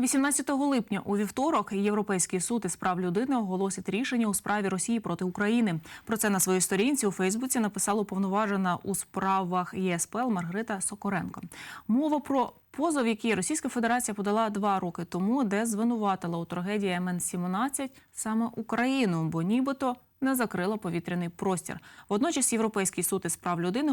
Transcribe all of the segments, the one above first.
18 липня у вівторок Європейський суд із прав людини оголосить рішення у справі Росії проти України. Про це на своїй сторінці у Фейсбуці написала уповноважена у справах ЄСПЛ Маргарита Сокоренко. Мова про позов, який Російська Федерація подала два роки тому, де звинуватила у трагедії МН-17 саме Україну, бо нібито не закрила повітряний простір. Водночас Європейський суд із прав людини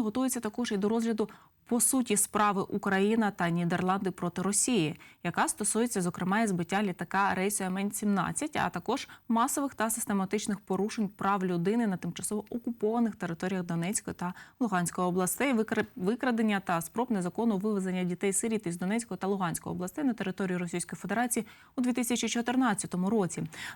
готується також і до розгляду по суті справи Україна та Нідерланди проти Росії, яка стосується зокрема і збиття літака рейсу МН-17, а також масових та систематичних порушень прав людини на тимчасово окупованих територіях Донецької та Луганської областей, викра- викрадення та спроб незаконного вивезення дітей сиріт із Донецької та Луганської областей на територію Російської Федерації у 2014 році.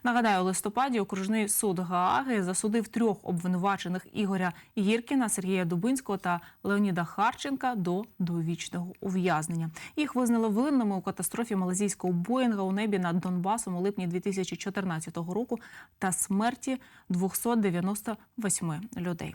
Нагадаю, у листопаді окружний суд Гааги засудив трьох обвинувачених Ігоря Гіркіна, Сергія Дубинського та Леоніда Харченка до довічного ув'язнення. Їх визнали винними у катастрофі малазійського Боїнга у небі над Донбасом у липні 2014 року та смерті 298 людей.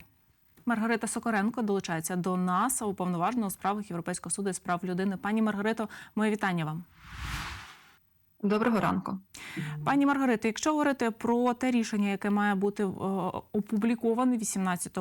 Маргарита Сокоренко долучається до нас уповноваженого справах Європейського суду з прав людини. Пані Маргарито, моє вітання вам. Доброго ранку. Пані Маргарито, якщо говорити про те рішення, яке має бути е, опубліковане 18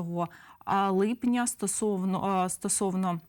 липня стосовно е, стосовно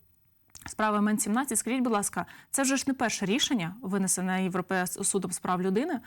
справи МН-17, скажіть, будь ласка, це вже ж не перше рішення, винесене Європейським судом з прав людини.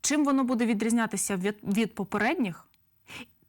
Чим воно буде відрізнятися від, від попередніх,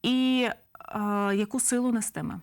і е, яку силу нестиме?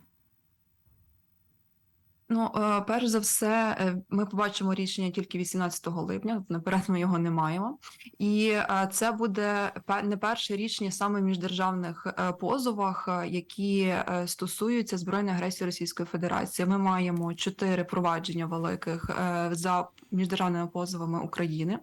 Ну, е, перш за все, е, ми побачимо рішення тільки 18 липня. Наперед ми його не маємо, і е, це буде не перше рішення саме в міждержавних позовах, які стосуються збройної агресії Російської Федерації. Ми маємо чотири провадження великих за міждержавними позовами України.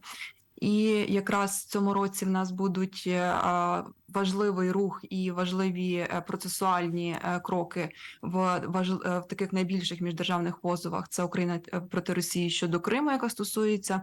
І якраз в цьому році в нас будуть е, важливий рух і важливі е, процесуальні е, кроки в в таких найбільших міждержавних позовах. Це Україна проти Росії щодо Криму, яка стосується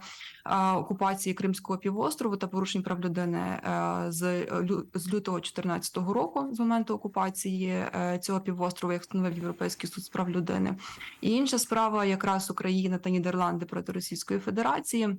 окупації Кримського півострову та порушень прав людини з з лютого 2014 року, з моменту окупації цього півострову, як встановив Європейський суд з прав людини. І інша справа, якраз Україна та Нідерланди проти Російської Федерації.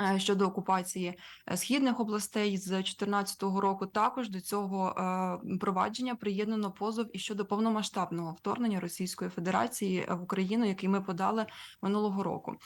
Е, Щодо окупації е, східних областей з 2014 року, також до цього е, провадження приєднано позов і щодо повномасштабного вторгнення Російської Федерації в Україну, який ми подали минулого року.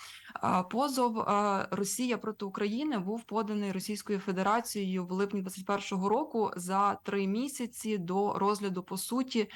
Позов Росія проти України був поданий Російською Федерацією в липні 2021 року за три місяці до розгляду по суті,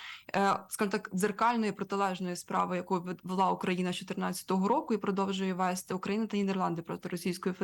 скажімо так, дзеркальної протилежної справи, яку вела Україна з 2014 року і продовжує вести Україна та Нідерланди проти Російської Федерації,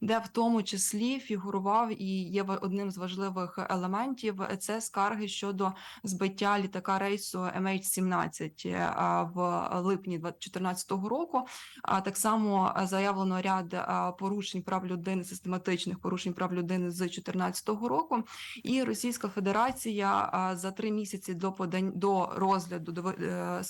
де в тому числі фігурував і є одним з важливих елементів це скарги щодо збиття літака рейсу MH17 е, в липні 2014 року. А так само е, заявлено ряд е, порушень прав людини, систематичних порушень прав людини з 2014 року. І Російська Федерація е, за три місяці до подань до розгляду до е,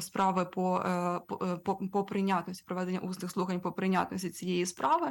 справи по, е, е, по, по прийнятності проведення усних слухань по прийнятності цієї справи.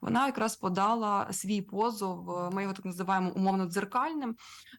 Вона якраз подала свій позов. е, Ми його так називаємо умовно дзеркальним.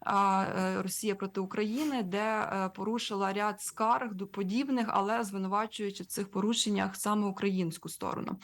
е, Росія проти України, де е, порушила ряд скарг до подібних, але звинувачуючи в цих порушеннях саме українську сторону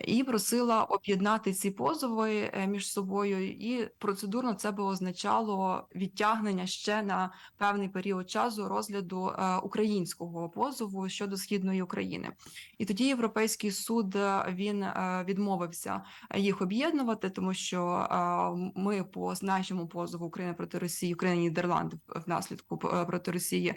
і просила об'єднати ці позови між собою. І процедурно це би означало відтягнення ще на певний період часу розгляду українського позову щодо східної України. І тоді Європейський суд він е, відмовився їх об'єднувати, тому що е, ми по нашому позову України проти Росії, України Нідерланди внаслідку е, проти Росії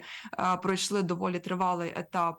е, пройшли доволі тривалий етап.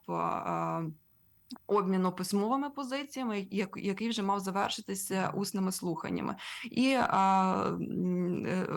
Обміну письмовими позиціями, як- який вже мав завершитися усними слуханнями, і а, е,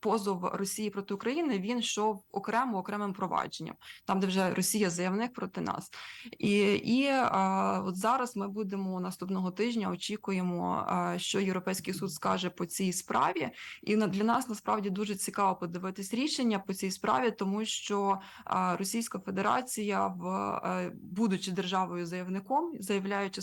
позов Росії проти України він йшов окремо окремим провадженням, там де вже Росія заявник проти нас. І, і а, от зараз ми будемо наступного тижня. Очікуємо, а, що Європейський суд скаже по цій справі. І для нас насправді дуже цікаво подивитись рішення по цій справі, тому що а, Російська Федерація, в е, будучи державою заявником заявником, заявляючи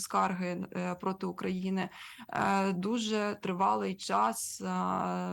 скарги е, проти України, е, дуже тривалий час е,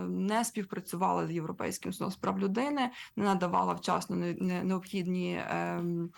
не співпрацювала з Європейським судом з прав людини, не надавала вчасно не- не- необхідні ем,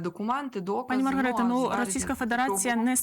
документи, докази. Пані Маргарита, а ну Російська Федерація не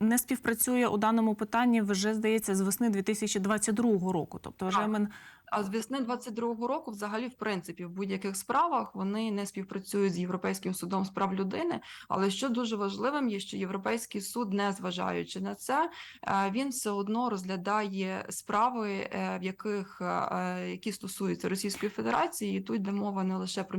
не співпрацює у даному питанні вже здається з весни 2022 року. Тобто, вже Так. ми А з весни 22-го року, взагалі, в принципі, в будь-яких справах вони не співпрацюють з Європейським судом з прав людини. Але що дуже важливим є, що Європейський суд, не зважаючи на це, е, він все одно розглядає справи, е, в яких е, які стосуються Російської Федерації. І тут йде мова не лише про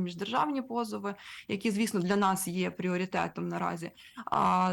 міждержавні позови, які, звісно, для нас є пріоритетом наразі,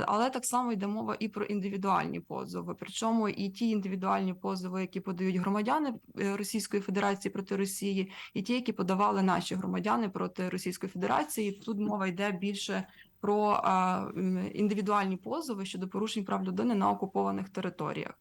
але так само йде мова і про індивідуальні позови. Причому і ті індивідуальні позови, які подають громадяни Російської Федерації проти Росії, і ті, які подавали наші громадяни проти Російської Федерації. Тут мова йде більше про індивідуальні позови щодо порушень прав людини на окупованих територіях.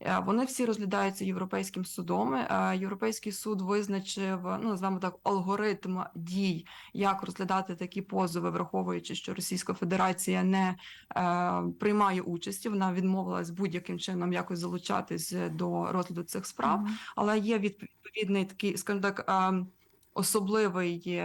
Е, Вони всі розглядаються європейським судом. Е, Європейський суд визначив ну назвемо так алгоритм дій, як розглядати такі позови, враховуючи, що Російська Федерація не е, приймає участі. Вона відмовилась будь-яким чином якось залучатись до розгляду цих справ але є відповідний такий, скажімо так, ем, особливий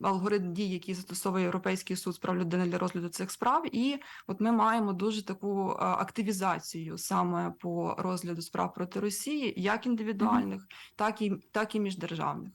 алгоритм дій, який застосовує Європейський суд з прав людини для розгляду цих справ. І от ми маємо дуже таку активізацію саме по розгляду справ проти Росії, як індивідуальних, так і так і міждержавних.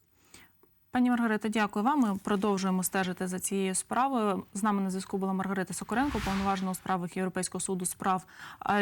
Пані Маргарита, дякую вам. Ми продовжуємо стежити за цією справою. З нами на зв'язку була Маргарита Сокоренко, повноважена у справах Європейського суду з прав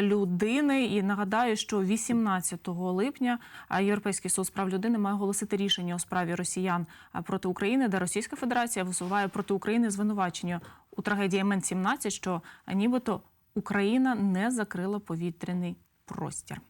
людини. І нагадаю, що 18 липня Європейський суд з прав людини має оголосити рішення у справі росіян проти України, де Російська Федерація висуває проти України звинувачення у трагедії МН-17, що нібито Україна не закрила повітряний простір.